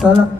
得了。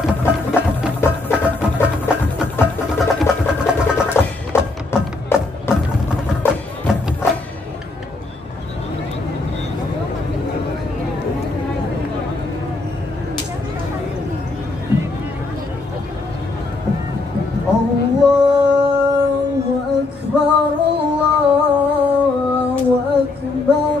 الله أكبر الله أكبر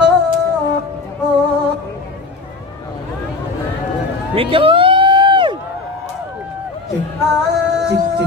آه آه cik.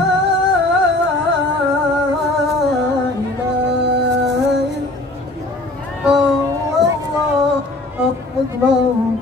الله أكبر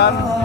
গান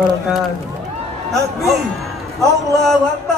wabarakatuh. Takbir. Allahu Akbar.